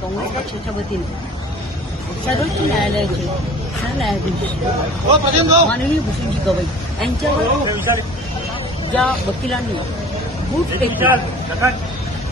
काँग्रेस पक्षाच्या वतीने सर्वोच्च न्यायालयाचे सरन्यायाधीश माननीय भूषणजी गवई यांच्यावर ज्या वकिलांनी बूट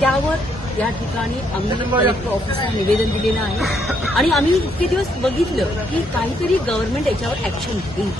त्यावर या ठिकाणी आम्ही कलेक्टर ऑफिसला निवेदन दिलेलं आहे आणि आम्ही इतके दिवस बघितलं की काहीतरी गव्हर्नमेंट याच्यावर ऍक्शन घेईल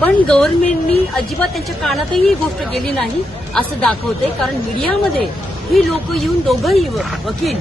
पण गव्हर्नमेंटनी अजिबात त्यांच्या कानातही ही गोष्ट गेली नाही असं दाखवते कारण मीडियामध्ये ही लोक येऊन दोघंही वकील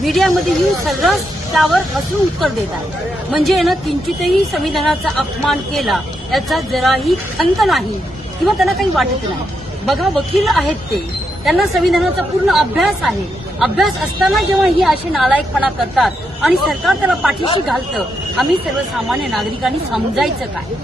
मीडियामध्ये येऊन सर्रास त्यावर हसून उत्तर देत आहे. म्हणजे यानं किंचितही संविधानाचा अपमान केला याचा जराही खंत नाही किंवा त्यांना काही वाटत नाही. बघा वकील आहेत ते. त्यांना संविधानाचा पूर्ण अभ्यास आहे. अभ्यास असताना जेव्हा ही असे नालायकपणा करतात आणि सरकार त्याला पाठीशी घालतं आम्ही सर्वसामान्य नागरिकांनी समजायचं काय?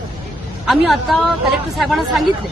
आम्ही आता कलेक्टर साहेबांना सांगितले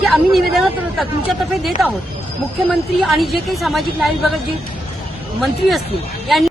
की आम्ही निवेदनात तुमच्यातर्फे देत आहोत. मुख्यमंत्री आणि जे काही सामाजिक न्याय विभागात जे मंत्री असतील यांनी